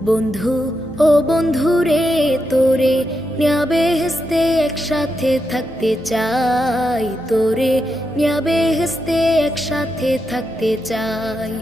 বন্ধু ও বন্ধু রে তোরে নিয়াবে হেসতে একসাথে থাকতে চাই। তোরে নিয়াবে হেসতে একসাথে থাকতে চাই।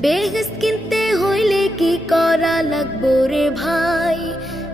বেহেস কিনতে হইলে কি করা লাগবো রে ভাই?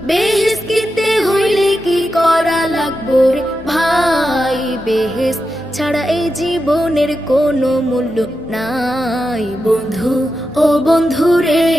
বেহেস কিনতে হইলে কি করা লাগবো রে ভাই? বেহেস ছাড়া এই জীবনের কোনো মূল্য নাই। বন্ধু ও বন্ধু রে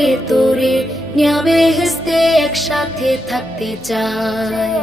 নিয়াবে হেসতে একসাথে থাকতে চাই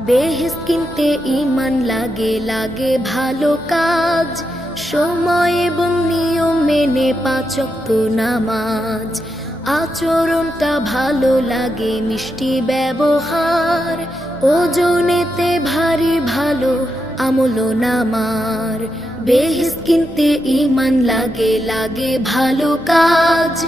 বেহেস কিনতে ইমান লাগে লাগে ভালো কাজ। সময় এবং নিয়ম মেনে পাচক নামাজ। আচরণটা ভালো লাগে, মিষ্টি ব্যবহার। ওজনেতে ভারী ভালো আমল নামার। বেহেস কিনতে ইমান লাগে লাগে ভালো কাজ।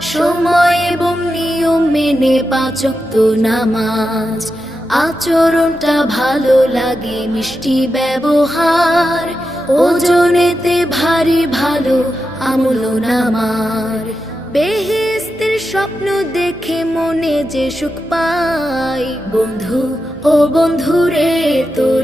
সময় এবং নিয়ম মেনে পাচক নামাজ। আচরণটা ভালো লাগে, মিষ্টি ব্যবহার। ওজনেতে ভারী ভালো আমল নামার। বেহেস্তের স্বপ্ন দেখে মনে যে সুখ পাই। বন্ধু ও বন্ধু রে তোরে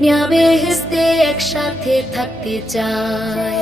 নিয়া বেহেস্তে একসাথে থাকতে চাই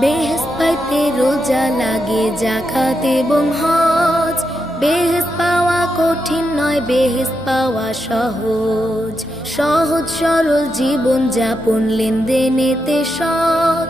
বেহেস পাইতে রোজা লাগে জাকাত এবং হজ। বেহেস পাওয়া কঠিন নয় বেহেস পাওয়া সহজ। সহজ সরল জীবন যাপন লেনদেনেতে সৎ।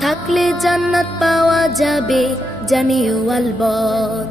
থাকলে জান্নাত পাওয়া যাবে জানিও আলবত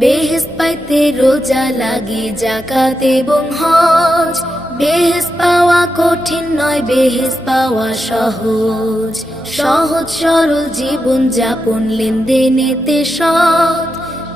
বেহেস পাইতে রোজা লাগে জাকাত এবং হজ। বেহেস পাওয়া কঠিন নয় বেহেস পাওয়া সহজ। সহজ সরল জীবন যাপন লেনদেনেতে সৎ।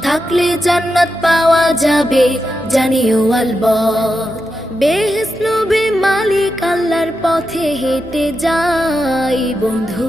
থাকলে জান্নাত পাওয়া যাবে, জানিও আলবত বেহেস লোভে মালিক আল্লাহর পথে হেঁটে যাই বন্ধু,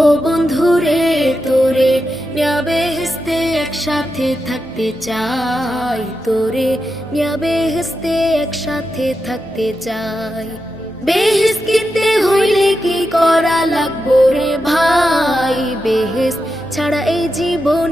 ও বন্ধু রে তোরে বেহেস্তে একসাথে থাকতে চাই, তোরে নিয়া বেহেস্তে একসাথে থাকতে চাই। বেহেস কিনতে হইলে কি করা লাগবো?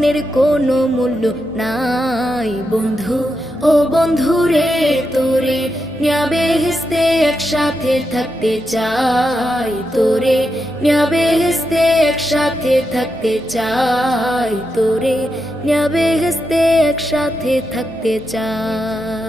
জীবনের কোনো মূল্য নাই, বন্ধু। ও বন্ধু রে, তোরে নিয়া হেসতে একসাথে থাকতে চাই। তোরে নিয়া হেসতে একসাথে থাকতে চাই। তোরে নিয়া হেসতে একসাথে থাকতে চাই।